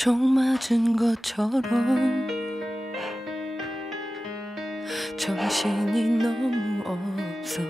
총 맞은 것처럼 정신이 너무 없어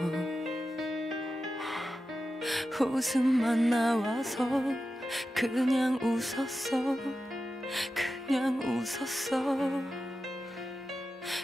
웃음만 나와서 그냥 웃었어 그냥 웃었어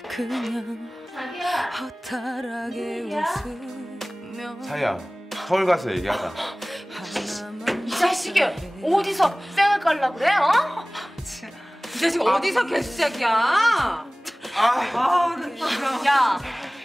그냥. 허탈하게? 웃으며 사야 서울 가서 얘기하자. 하나만 이 자식이 어디서 쌩을 깔라 그래? 어? 이 자식 어디서 개수작이야? 아, 아, 나 진짜. 야,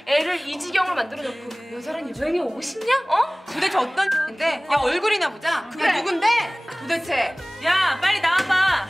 애를 이 지경을 만들어 놓고 여자랑 여행에 오고 싶냐? 어? 도대체 어떤 인데? 야 얼굴이나 보자. 그래. 야 누군데? 도대체. 야 빨리 나와봐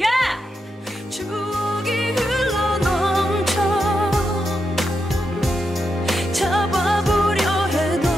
야 추억이 흘러 넘쳐 잡아보려 해도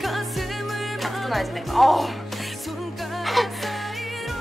가슴을 또 나야지 내가. 어. 손가락 사이로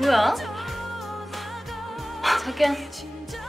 뭐야? 자기야,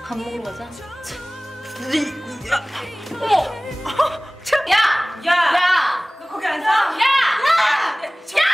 밥 먹으러 가자. 어머! 야! 야! 야! 너 거기? 야! 야! 진짜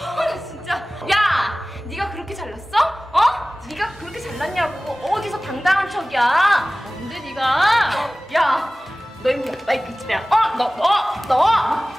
어, 진짜. 야! 네가 그렇게 잘났어? 어? 네가 그렇게 잘났냐고. 어디서 당당한 척이야? 뭔데 네가? 야! 너 임마 나이 끝이야. 어? 너, 너, 너! 아,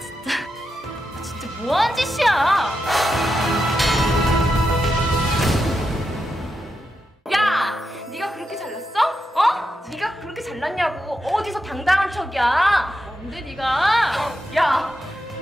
진짜. 진짜 뭐한 짓이야?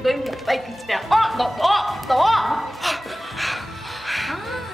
너 임마 나이 끝이야. 어? 너, 너, 너! 아,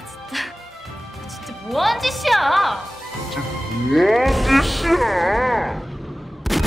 진짜. 진짜 뭐한 짓이야?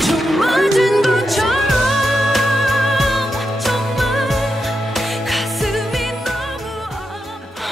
총 맞은 것처럼 정말 가슴이 너무 아파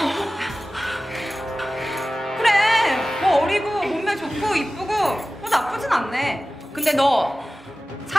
그래. 뭐 어리고 몸매 좋고 이쁘고 뭐 나쁘진 않네. 근데 너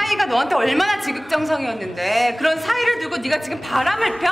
사이가 너한테 얼마나 지극정성이었는데 그런 사이를 두고 네가 지금 바람을 펴?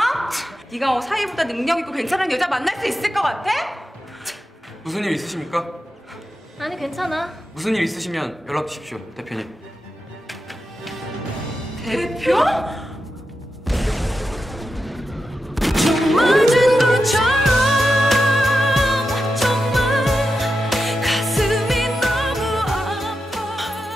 네가 뭐 사이보다 능력 있고 괜찮은 여자 만날 수 있을 것 같아? 무슨 일 있으십니까? 아니 괜찮아. 무슨 일 있으시면 연락 주십시오, 대표님. 대표?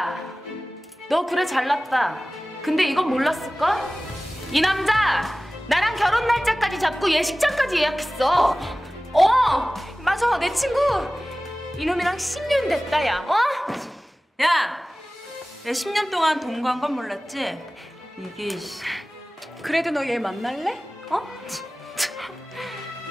야, 너 그래 잘났다. 근데 이건 몰랐을걸? 이 남자 나랑 결혼 날짜까지 잡고 예식장까지 예약했어. 어, 맞아, 내 친구. 이놈이랑 10년 됐다, 야. 어? 야! 내 10년 동안 동거한 건 몰랐지? 이게 씨. 그래도 너 얘 만날래? 어?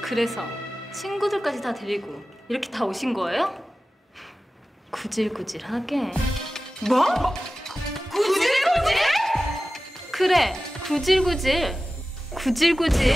그래서 친구들까지 다 데리고 이렇게 다 오신 거예요? 구질구질하게. 뭐? 구질구질? 그래, 구질구질. 구질구질.